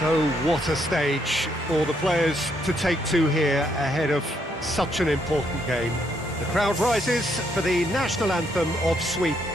So what a stage for the players to take to here ahead of such an important game. The crowd rises for the national anthem of Sweden.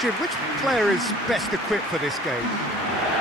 Jim, which player is best equipped for this game?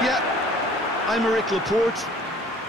Yeah, I'm Aymeric Laporte.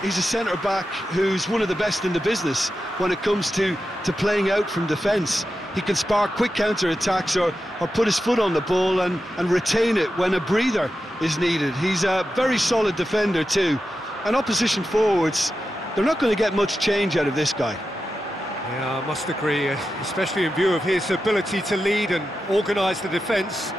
He's a centre-back who's one of the best in the business when it comes to, to playing out from defence. He can spark quick counter-attacks or, or put his foot on the ball and, and retain it when a breather is needed. He's a very solid defender too. And opposition forwards, they're not going to get much change out of this guy. Yeah, I must agree, uh, especially in view of his ability to lead and organise the defence.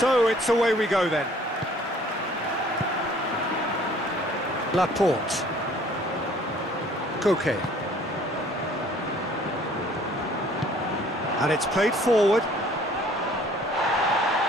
So it's away we go then. Laporte. Koke. And it's played forward.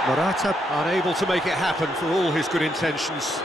Morata unable to make it happen for all his good intentions.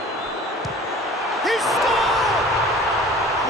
He scored!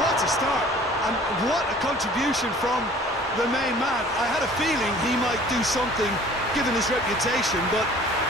What a start, and what a contribution from the main man. I had a feeling he might do something, given his reputation, but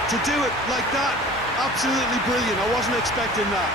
to do it like that, absolutely brilliant. I wasn't expecting that.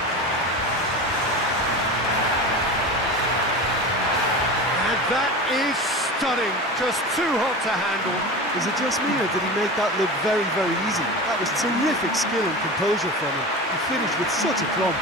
And that is stunning, just too hot to handle. Is it just me, or did he make that look very, very easy? That was terrific skill and composure from him. He finished with such a plumb.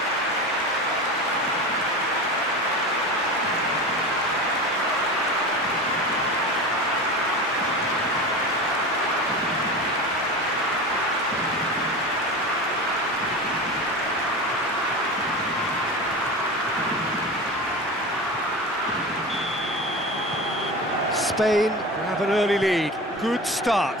Spain have an early lead. Good start.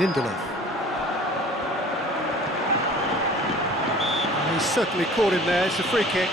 Lindelof. He's certainly caught him there. It's a free kick.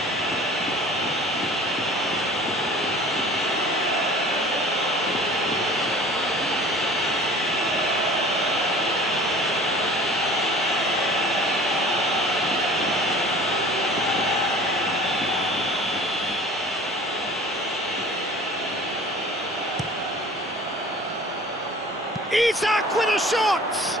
Isak with a shot!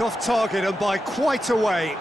Off target and by quite a way.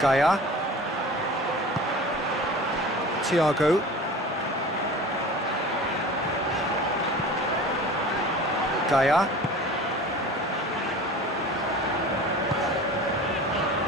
Gaya. Thiago. Gaya.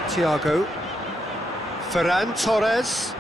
Thiago. Ferran Torres.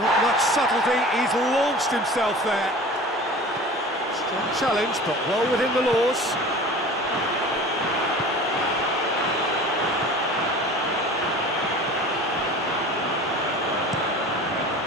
Not much subtlety, he's launched himself there. Strong challenge, but well within the laws.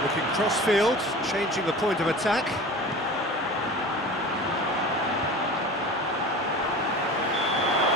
Looking cross-field, changing the point of attack.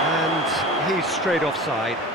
And he's straight offside.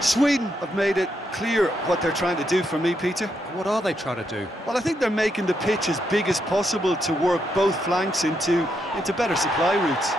Sweden have made it clear what they're trying to do for me, Peter. What are they trying to do? Well, I think they're making the pitch as big as possible to work both flanks into, into better supply routes.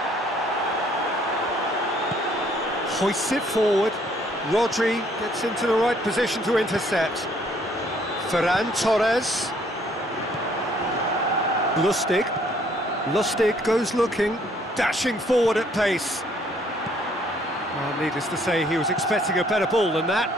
Hoists it forward. Rodri gets into the right position to intercept. Ferran Torres. Lustig. Lustig goes looking, dashing forward at pace. Well, needless to say, he was expecting a better ball than that.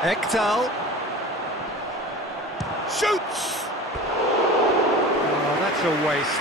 Ekdal. Shoots! Oh, that's a waste.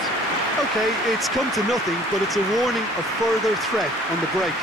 Okay, it's come to nothing, but it's a warning of further threat on the break.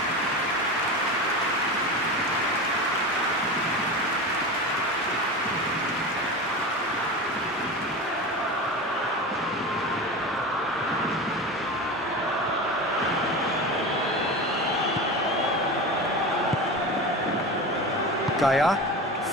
Gaya.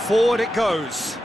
Forward it goes.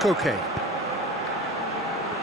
Koke.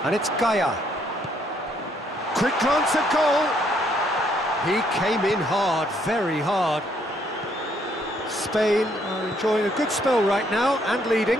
And it's Gaya. Quick glance at goal. He came in hard, very hard. Spain are enjoying a good spell right now and leading.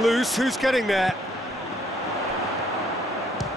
Loose, who's getting there?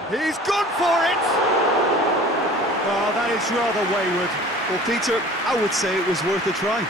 He's gone for it! Oh, that is rather wayward. Well, Peter, I would say it was worth a try.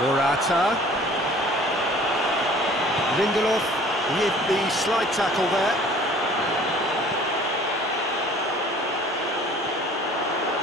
Morata. Lindelof with the slide tackle there.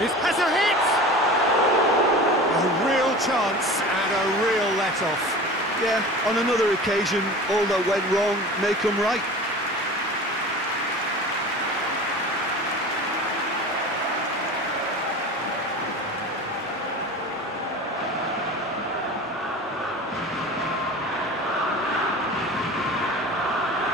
This has a hit! A real chance and a real let-off. Yeah, on another occasion, all that went wrong may come right.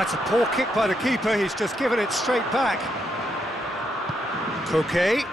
That's a poor kick by the keeper, he's just given it straight back. Koke.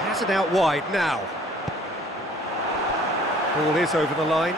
Has it out wide now. Ball is over the line.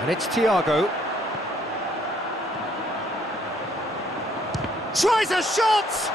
And it's Thiago. Tries a shot!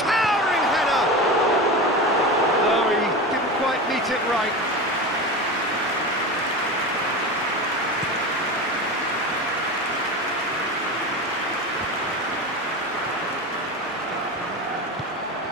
Towering header! No, he didn't quite meet it right.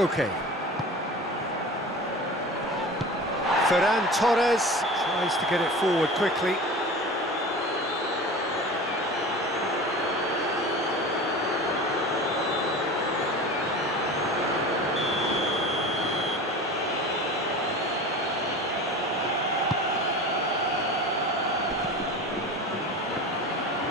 Koke. Ferran Torres tries to get it forward quickly.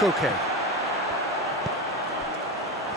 Koke.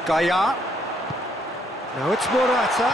Gaya. Now it's Morata.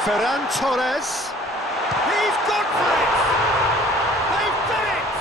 Ferran Torres. He's gone for it! They've done it!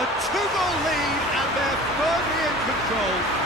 A two-goal lead and they're firmly in control.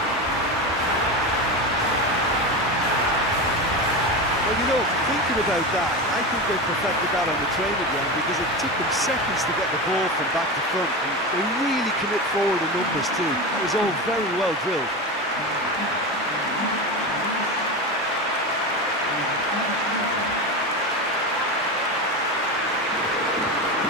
Well, you know, thinking about that, I think they perfected that on the training ground because it took them seconds to get the ball from back to front and they really commit forward in numbers too. It was all very well drilled.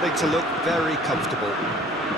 starting to look very comfortable.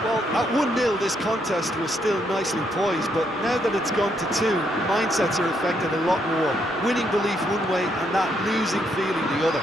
Well, at 1-0, this contest was still nicely poised, but now that it's gone to two, mindsets are affected a lot more. Winning belief one way and that losing feeling the other.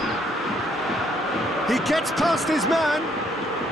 He gets past his man.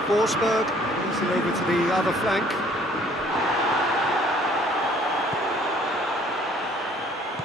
Forsberg moves it over to the other flank.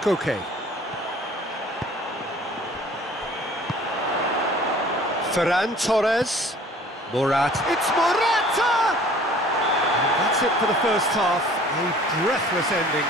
Koke. Ferran Torres. Murat. It's Morata! That's it for the first half. A breathless ending.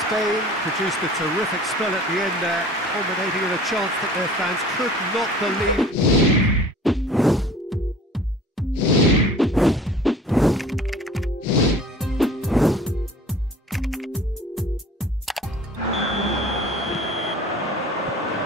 Spain produced a terrific spell at the end there, culminating in a chance that their fans could not believe.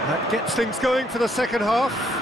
That gets things going for the second half.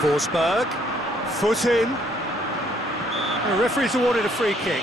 Forsberg, foot in. The referee's awarded a free kick.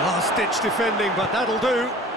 Last-ditch defending, but that'll do.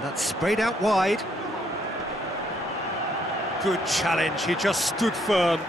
And that's sprayed out wide. Good challenge, he just stood firm.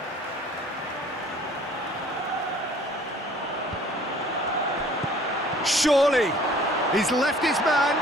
Surely, he's left his man.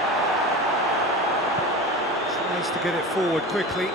Tries to get it forward quickly.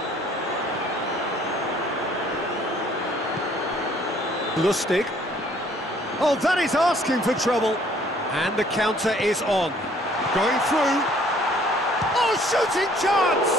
Lustig. Oh, that is asking for trouble. And the counter is on. Going through. Oh, shooting chance!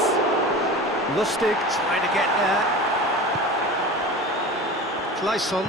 Lustig trying to get there. Quaison.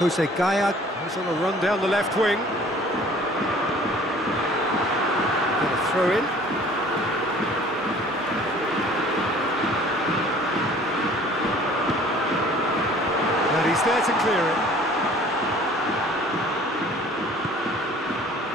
Jose Gaya goes on a run down the left wing. Throw in. And he's there to clear it.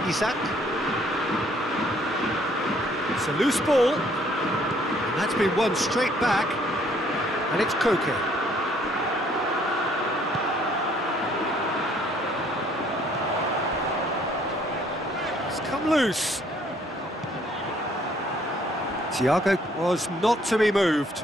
Isak. It's a loose ball. And that's been won straight back. And it's Koke. It's come loose. Thiago was not to be moved.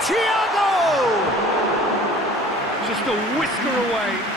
Thiago! Just a whisker away.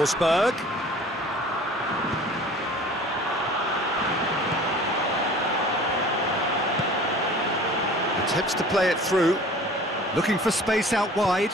Forsberg. Attempts to play it through. Looking for space out wide.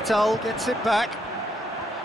Ekdal gets it back.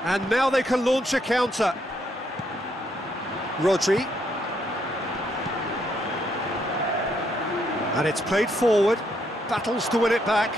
And now they can launch a counter. Rodri. And it's played forward. Battles to win it back.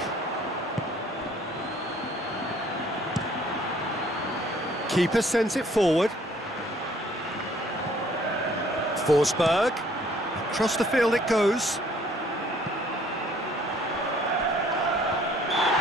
Keeper sends it forward. Forsberg. Across the field it goes.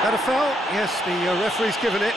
That a foul? Yes, the uh, referee's given it.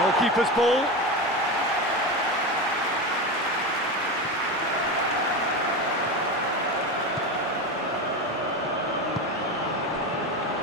Goalkeeper's ball.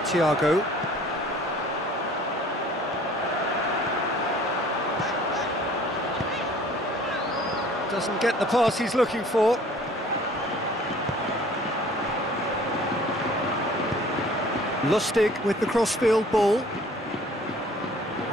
Thiago. Doesn't get the pass he's looking for. Lustig with the crossfield ball.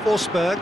Forsberg.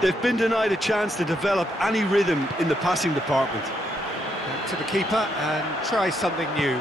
They've been denied a chance to develop any rhythm in the passing department. Back to the keeper and try something new.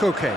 Koke.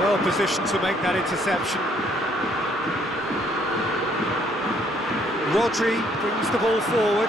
Well positioned to make that interception. Rodri brings the ball forward.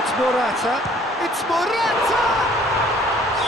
It's Morata. It's Morata!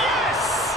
Yes!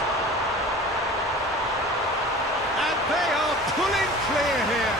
And they are pulling clear here.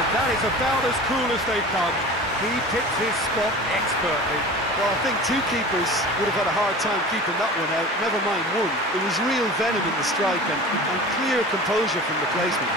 And that is about as cool as they come. He picked his spot expertly. Well, I think two keepers would have had a hard time keeping that one out, never mind one. There was real venom in the strike and, and clear composure from the placement.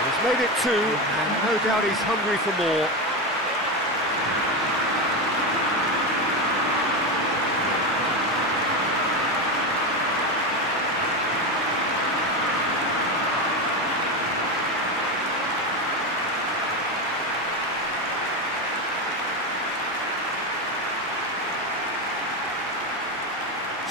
He's made it two, and no doubt he's hungry for more.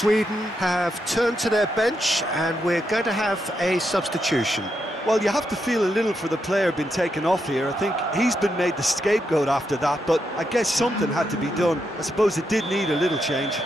Sweden have turned to their bench and we're going to have a substitution. Well, you have to feel a little for the player being taken off here. I think he's been made the scapegoat after that, but I guess something had to be done. I suppose it did need a little change.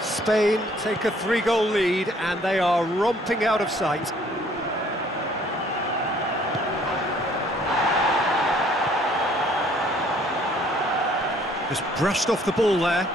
Spain take a three-goal lead and they are romping out of sight. Just brushed off the ball there.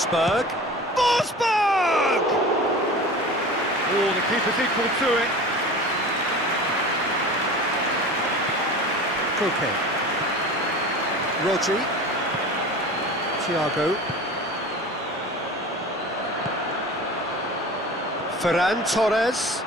Forsberg. Forsberg! Oh, the keeper's equal to it. Koke. Rodri. Thiago. Ferran Torres.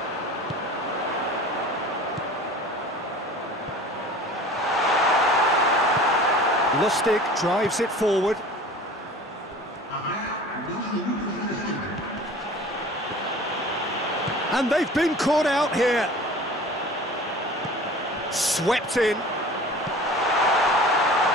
Lustig drives it forward. And they've been caught out here. Swept in.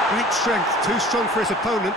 Great strength, too strong for his opponent.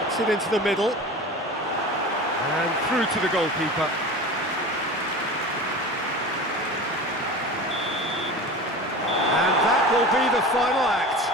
Gets it into the middle. And through to the goalkeeper. And that will be the final act.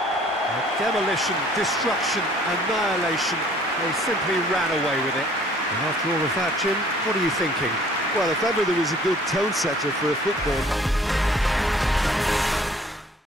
Demolition, destruction, annihilation. They simply ran away with it. And after all of that, Jim, what are you thinking? Well, if ever there was a good tone setter for a football